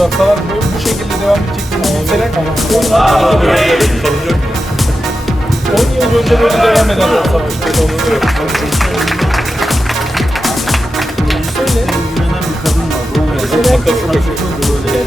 bıraksalar böyle bu şekilde devam edecek kimseler 10 yıl önce böyle devam eden bir savaş. Şöyle. İlgilenen bir kadın var. Mesela böyle kocası böyle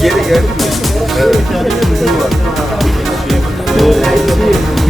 geri geldi mi? Evet. Yani bir var.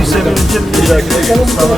Bir sene önce bir dakika sana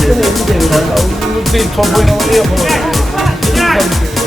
şey, değil, top oynamayı şey yapamadım.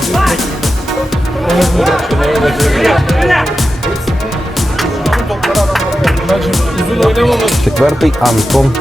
Четвертий Антон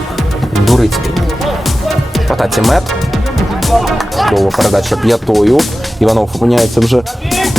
Дурицький. Атаці мет. Чудова передача п'ятою. Іванов опиняється вже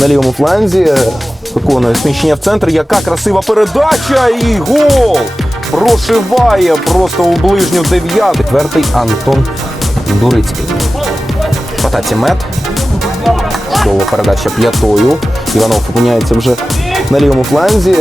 на лівому фланзі. Виконує сміщення в центр. Яка красива передача і гол! Прошиває просто у ближню дев'яту. Четвертий Антон Дурицький. Атаці мет. Чудова передача п'ятою. Іванов опиняється вже на лівому фланзі.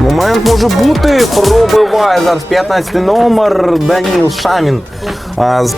Момент може бути. Пробиває зараз 15 номер Даніл Шамін. А, з-.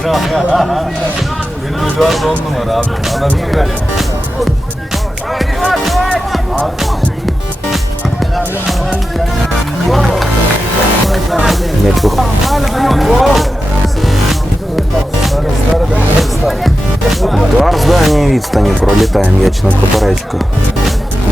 Удар з відстані пролітає м'яч над поперечкою.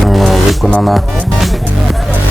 Ну, Виконана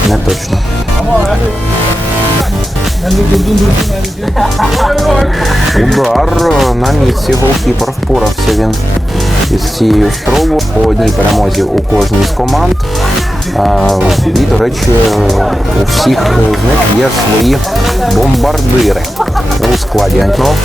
не точно. Удар на місці голкіпер впорався він із цією спробою по одній перемозі у кожній з команд. І, до речі, у всіх з них є свої бомбардири у складі Антнов.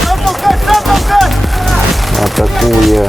Атакує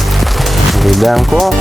Руденко.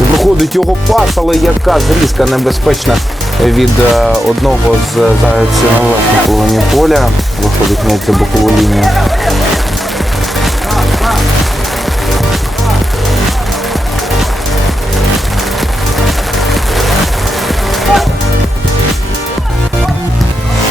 Не проходить його пас, але яка зрізка небезпечна від е, одного з зайців на половині поля. Виходить м'яч за бокову лінію.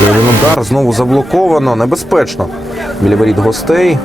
Один удар знову заблоковано, небезпечно. Біля воріт гостей.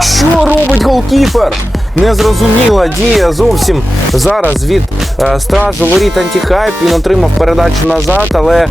Що робить голкіпер? Незрозуміла дія зовсім зараз від е, стражу воріт антихайп. Він отримав передачу назад, але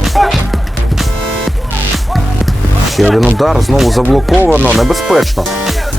ще один удар знову заблоковано. Небезпечно.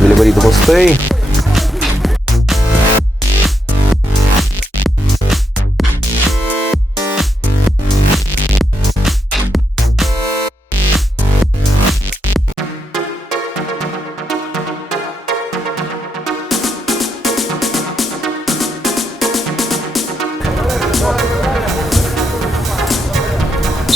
Біля воріт гостей.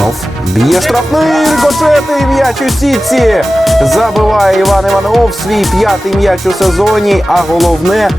Іванов б'є штрафний рикошетний м'яч у сітці. Забиває Іван Іванов свій п'ятий м'яч у сезоні. А головне,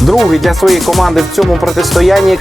другий для своєї команди в цьому протистоянні.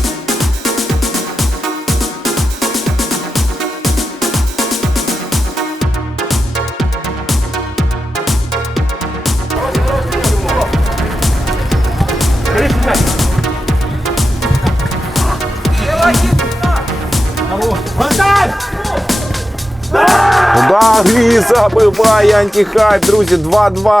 Удар і забиває антихайп, друзі, 2-2.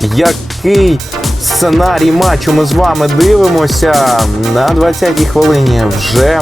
Який сценарій матчу ми з вами дивимося на 20-й хвилині вже.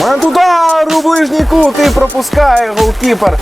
Удар у ближній кут і пропускає голкіпер.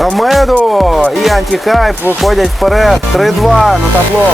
Амеду і антихайп виходять вперед. 3-2 на табло.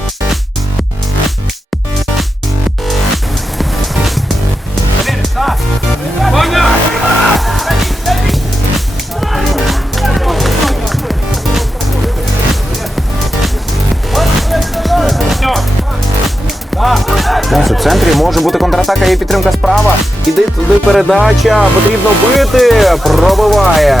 Центрі може бути контратака і підтримка справа. Іди туди передача, потрібно бити. Пробиває.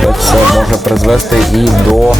Це може призвести і до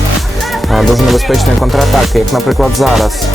дуже небезпечної контратаки, як, наприклад, зараз.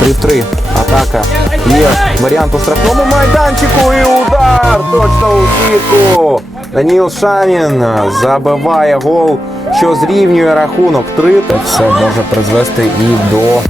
3 в 3. Атака. Є варіант у штрафному майданчику і удар! Точно у сітку. Даніл Шанін забиває гол, що зрівнює рахунок 3. Це може призвести і до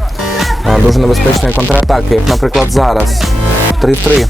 дуже небезпечної контратаки, як, наприклад, зараз. 3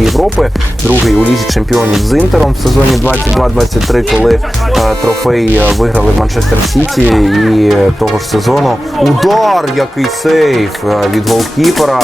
Лізі Європи, другий у Лізі Чемпіонів з Інтером в сезоні 22-23, коли е, трофей е, виграли в Манчестер Сіті. І того ж сезону удар, який сейф е, від голкіпера.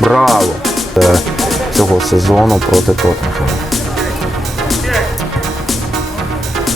Браво! Цього сезону проти Тоттенхема.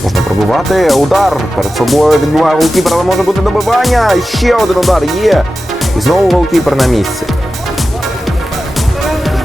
Можна пробивати. Удар перед собою відбуває голкіпер, але може бути добивання. Ще один удар є. І знову голкіпер на місці.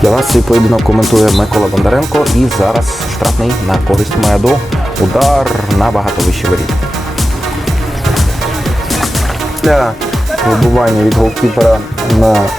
Для вас цей поєдинок коментує Микола Бондаренко і зараз штрафний на користь Маядо. Удар набагато вище воріт. Для вибування від голкіпера на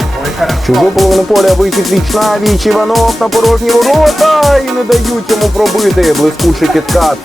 чужу половину поля вихід віч на віч. Іванов на порожні ворота і не дають йому пробити. Блискучий підкат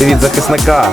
від захисника.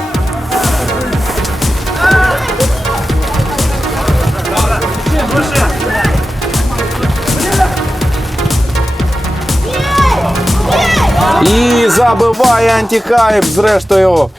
І забиває антихайп. Зрештою,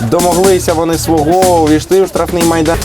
домоглися вони свого, увійшли в штрафний майдан.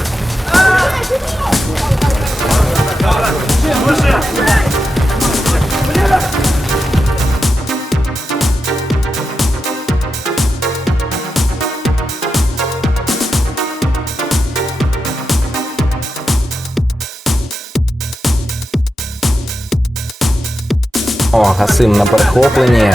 О, Гасим на перехопленні.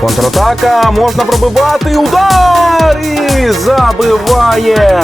Контратака, можна пробивати. Удар! І забиває.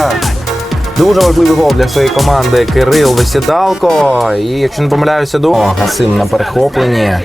Дуже важливий гол для своєї команди Кирил Висідалко. І якщо не помиляюся, до Гасим на перехопленні.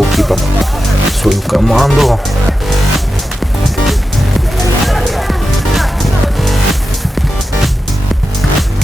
Рятує свою команду.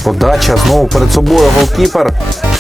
Подача знову перед собою голкіпер,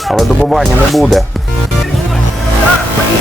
але добування не буде.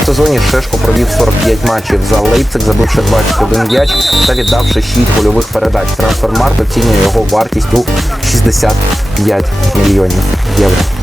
В сезоні Шешко провів 45 матчів за Лейпциг, забивши 21 м'яч та віддавши 6 гольових передач. Трансфермарт оцінює його вартість у 65 мільйонів євро.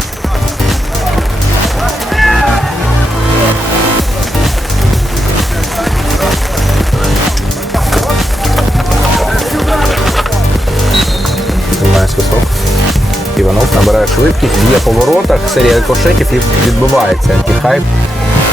Набирає швидкість, б'є по воротах, серія рикошетів і відбивається антихайп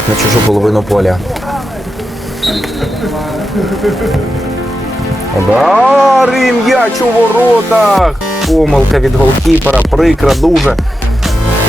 на чужу половину поля. Удар і м'яч у воротах. Помилка від голкіпера, прикра дуже.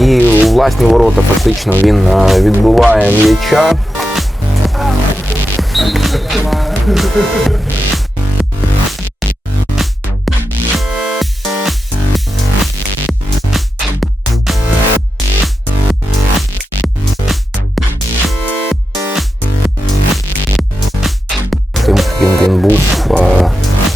І у власні ворота фактично він е, відбиває м'яча.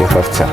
Статусі гравця.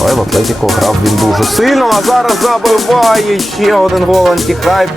Але в Атлетіко грав він дуже сильно, а зараз забиває ще один гол антихайп.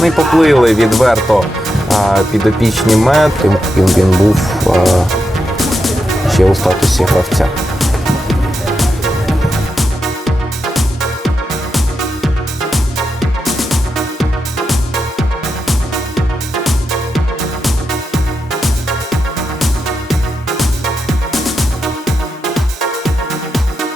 Не поплили відверто підопічні мет. Тим він, був ще у статусі гравця.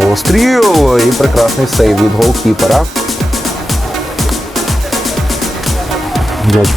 Простріл і прекрасний сейв від голкіпера. Дядь.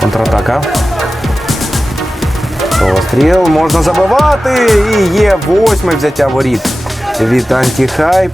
Контратака. Простріл можна забивати. І є восьме взяття воріт від антихайп.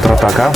Контратака.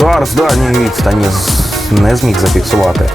Удар з дальньої відстані не зміг зафіксувати.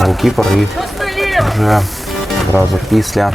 Голкіпер і вже одразу після.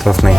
Штрафний.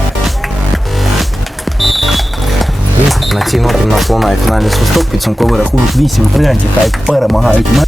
І на цій ноті в нас лунає фінальний свисток. Підсумковий рахунок 8 3 хай перемагають.